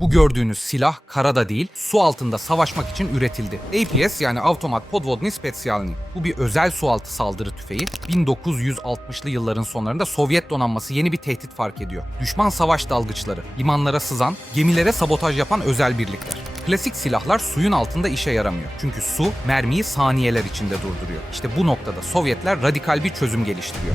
Bu gördüğünüz silah karada değil, su altında savaşmak için üretildi. APS yani Automat Podvodny Specjalny. Bu bir özel sualtı saldırı tüfeği. 1960'lı yılların sonlarında Sovyet donanması yeni bir tehdit fark ediyor. Düşman savaş dalgıçları, limanlara sızan, gemilere sabotaj yapan özel birlikler. Klasik silahlar suyun altında işe yaramıyor. Çünkü su mermiyi saniyeler içinde durduruyor. İşte bu noktada Sovyetler radikal bir çözüm geliştiriyor.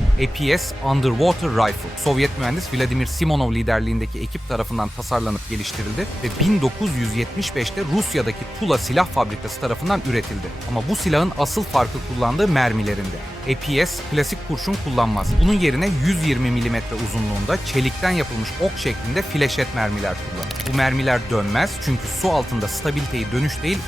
APS Underwater Rifle. Sovyet mühendis Vladimir Simonov liderliğindeki ekip tarafından tasarlanıp geliştirildi ve 1975'te Rusya'daki Tula Silah Fabrikası tarafından üretildi. Ama bu silahın asıl farkı kullandığı mermilerinde. APS klasik kurşun kullanmaz. Bunun yerine 120 mm uzunluğunda çelikten yapılmış ok şeklinde fleşet mermiler kullanır. Bu mermiler dönmez çünkü su altında stabiliteyi dönüş değil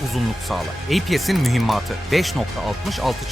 uzunluk sağlar. APS'in mühimmatı 5.66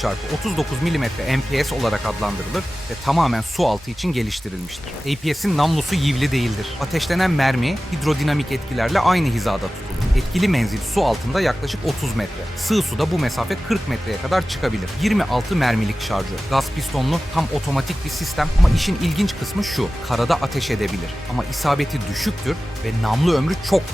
çarpı 39 mm MPS olarak adlandırılır ve tamamen su altı için geliştirilmiştir. APS'in namlusu yivli değildir. Ateşlenen mermi hidrodinamik etkilerle aynı hizada tutulur. Etkili menzil su altında yaklaşık 30 metre. Sığ suda bu mesafe 40 metreye kadar çıkabilir. 26 mermilik şarjör. Gaz pistonlu tam otomatik bir sistem ama işin ilginç kısmı şu. Karada ateş edebilir ama isabeti düşüktür ve namlu ömrü çok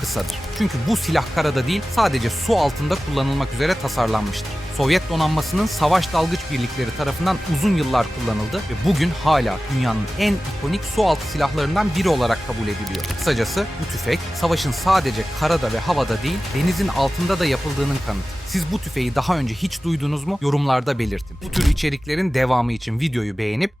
kısadır. Çünkü bu silah karada değil sadece su altında kullanılmak üzere tasarlanmıştır. Sovyet donanmasının savaş dalgıç birlikleri tarafından uzun yıllar kullanıldı ve bugün hala dünyanın en ikonik sualtı silahlarından biri olarak kabul ediliyor. Kısacası bu tüfek savaşın sadece karada ve havada değil denizin altında da yapıldığının kanıtı. Siz bu tüfeği daha önce hiç duydunuz mu? Yorumlarda belirtin. Bu tür içeriklerin devamı için videoyu beğenip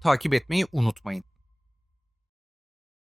takip etmeyi unutmayın.